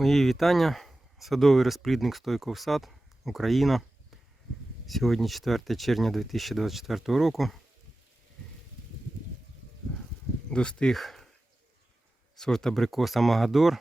Мої вітання. Садовий розплідник Стойков сад, Україна. Сьогодні 4 червня 2024 року. Достиг сорт абрикоса Магадор.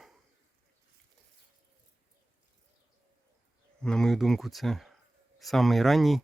На мою думку, це самий ранній.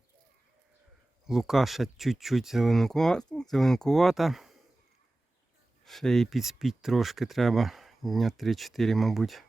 Лукаша чуть-чуть зеленкува- зеленкувата. Ще її підспіть трошки треба. Дня 3-4, мабуть.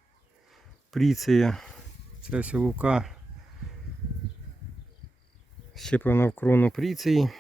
Пріція. Ця ось лука. Щеплена в крону пріції.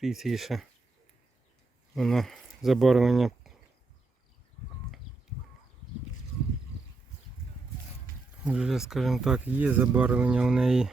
Пріції ще. Вона забарвлення. Вже, скажімо так, є забарвлення у неї,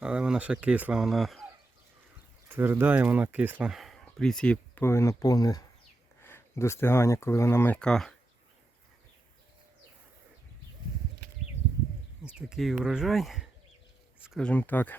але вона ще кисла, вона тверда і вона кисла. Пріції повинно повне достигання, коли вона м'яка. Такий врожай, скажімо так.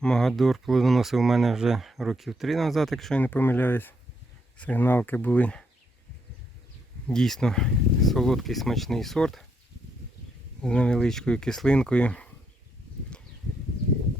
Магадор плодоносив у мене вже років три назад, якщо я не помиляюсь. Сигналки були дійсно солодкий смачний сорт з невеличкою кислинкою.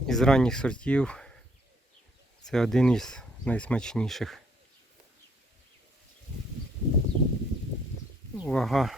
Із ранніх сортів це один із найсмачніших. Вага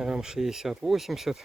грам 60-80.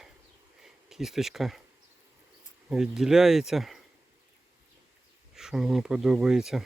Кісточка відділяється, що мені подобається.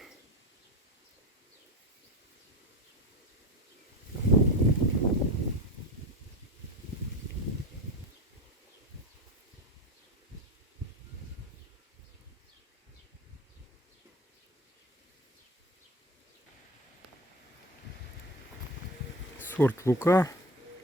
Сорт лука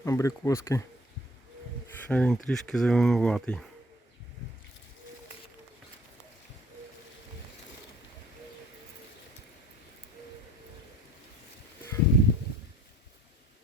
абрикоски. Ще він трішки зеленуватий.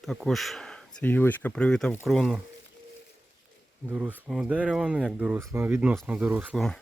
Також ця гілочка привита в крону дорослого дерева, ну як дорослого, відносно дорослого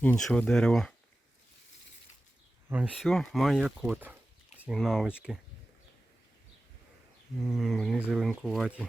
іншого дерева. А все, має кот. Сигналочки. М, Вони зеленкуваті.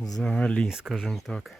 Взагалі, скажімо так.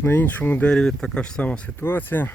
На іншому дереві така ж сама ситуація.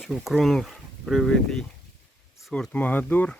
Що в крону привитий сорт Магадор.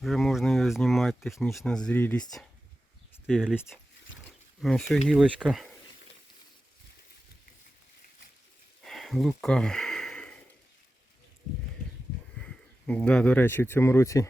Вже можна його знімати, технічна зрілість, стиглість. Ось гілочка. Лука. Да, до речі, в цьому році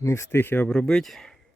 не встиг я обробити,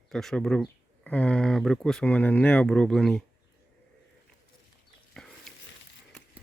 так що е, абрикос у мене не оброблений.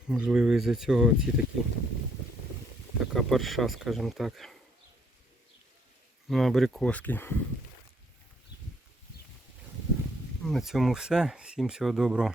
Можливо, із-за цього ці такі така парша, скажімо так. На абрикоски. На цьому все. Всім всього доброго.